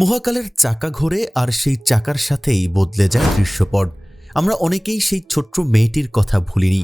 মহাকালের চাকা ঘোরে আর সেই চাকার সাথেই বদলে যায় দৃশ্যপট। আমরা অনেকেই সেই ছোট্ট মেয়েটির কথা ভুলিনি,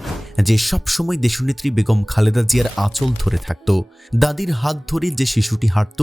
যে সবসময় দেশনেত্রী বেগম খালেদা জিয়ার আঁচল ধরে থাকত। দাদির হাত ধরে যে শিশুটি হাঁটত,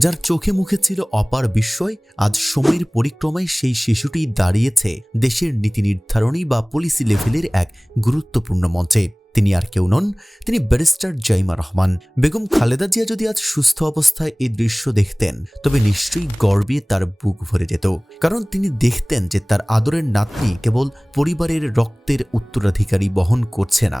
যার চোখে মুখে ছিল অপার বিস্ময়, আজ সময়ের পরিক্রমায় সেই শিশুটি দাঁড়িয়েছে দেশের নীতি নির্ধারণী বা পলিসি লেভেলের এক গুরুত্বপূর্ণ মঞ্চে। তিনি আর কেউ নন, তিনি ব্যারিস্টার জাইমা রহমান। বেগম খালেদা জিয়া যদি আজ সুস্থ অবস্থায় এই দৃশ্য দেখতেন, তবে নিশ্চয়ই গর্বে তার বুক ভরে যেত। কারণ তিনি দেখতেন যে তার আদরের নাতনি কেবল পরিবারের রক্তের উত্তরাধিকারী বহন করছে না,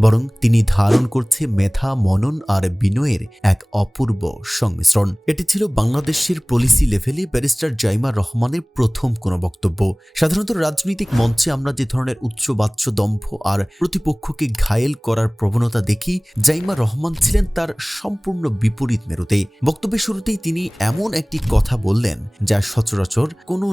বরং তিনি ধারণ করছে মেধা, মনন আর বিনয়ের এক অপূর্ব সংমিশ্রণ। এটি ছিল বাংলাদেশের পলিসি লেভেলে ব্যারিস্টার জাইমা রহমানের প্রথম কোনো বক্তব্য। সাধারণত রাজনৈতিক মঞ্চে আমরা যে ধরনের উচ্চবাচ্য দম্ভ আর প্রতিপক্ষকে ঘায়েল করার প্রবণতা দেখি জাইমা রহমান ছিলেন তার সম্পূর্ণ বিপরীত মেরুতে। বক্তব্যের শুরুতেই তিনি এমন একটি কথা বললেন যা সচরাচর কোনো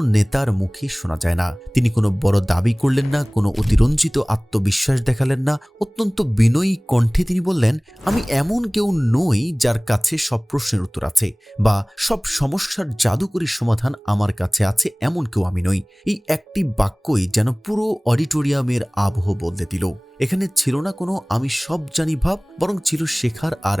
নেতার মুখে শোনা যায় না। তিনি কোনো বড় দাবি করলেন না, কোনো অতিরঞ্জিত আত্মবিশ্বাস দেখালেন না। অত্যন্ত বিনয়ী কণ্ঠে তিনি বললেন, আমি এমন কেউ নই যার কাছে সব প্রশ্নের উত্তর আছে বা সব সমস্যার জাদুকরী সমাধান আমার কাছে আছে, এমন কেউ আমি নই। এই একটি বাক্যই যেন পুরো অডিটোরিয়ামের আবহ বদলে দিল। এখানে ছিল না কোনো আমি সব জানি ভাব, বরং ছিল শেখার আর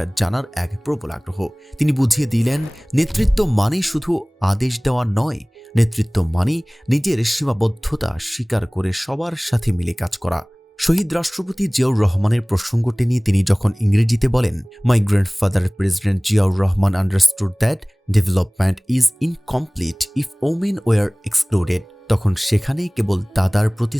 জানার এক প্রবল আগ্রহ। তিনি বুঝিয়ে দিলেন, নেতৃত্ব মানে শুধু আদেশ দেওয়া নয়, নেতৃত্ব মানে নিজের সীমাবদ্ধতা স্বীকার করে সবার সাথে মিলে কাজ করা। শহীদ রাষ্ট্রপতি জিয়াউর রহমানের প্রসঙ্গটি নিয়ে তিনি যখন ইংরেজিতে বলেন my grandfather president Ziaur Rahman understood that development is incomplete if women were excluded তখন সেখানে কেবল দাদার প্রতি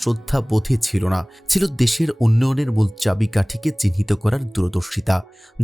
শ্রদ্ধা বোধে ছিল না, ছিল দেশের উন্নয়নের মূল চাবিকাঠিকে চিহ্নিত করার দূরদর্শিতা।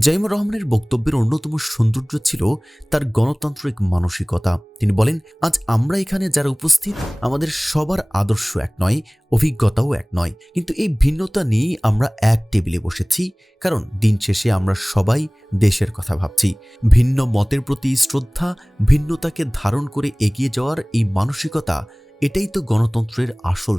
জাইমুর রহমানের বক্তব্যের অন্যতম সৌন্দর্য ছিল তার গণতান্ত্রিক মানসিকতা। তিনি বলেন, আজ আমরা এখানে যারা উপস্থিত, আমাদের সবার আদর্শ এক নয়, অভিজ্ঞতাও এক নয়। কিন্তু এই ভিন্নতা নিয়েই আমরা এক টেবিলে বসেছি, কারণ দিন শেষে আমরা সবাই দেশের কথা ভাবছি। ভিন্ন মতের প্রতি শ্রদ্ধা, ভিন্নতাকে ধারণ করে এগিয়ে যাওয়ার এই মানসিকতা এটাই তো গণতন্ত্রের আসল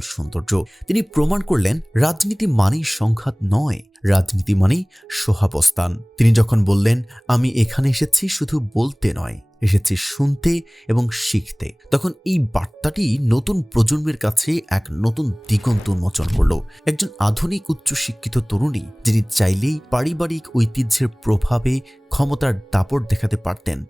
সৌন্দর্য। তিনি প্রমাণ করলেন, রাজনীতি মানেই সংঘাত নয়, রাজনীতি মানেই সহাবস্থান। তিনি যখন বললেন, আমি এখানে এসেছি শুধু বলতে নয়, এসেছি শুনতে এবং শিখতে, তখন এই বার্তাটি নতুন প্রজন্মের কাছে এক নতুন দিগন্ত উন্মোচন করল। একজন আধুনিক, উচ্চশিক্ষিত তরুণী, যিনি চাইলেই পারিবারিক ঐতিহ্যের প্রভাবে ক্ষমতার দাপট দেখাতে পারতেন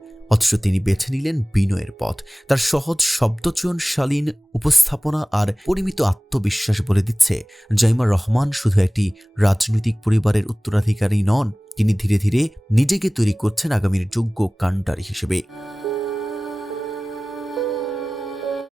অথচ তিনি বেছে নিলেন বিনয়ের পথ। তার সহজ শব্দচয়নশালীন উপস্থাপনা আর পরিমিত আত্মবিশ্বাস বলে দিচ্ছে জাইমা রহমান শুধু একটি রাজনৈতিক পরিবারের উত্তরাধিকারী নন, তিনি ধীরে ধীরে নিজেকে তৈরি করছেন আগামীর যোগ্য কান্ডারি হিসেবে।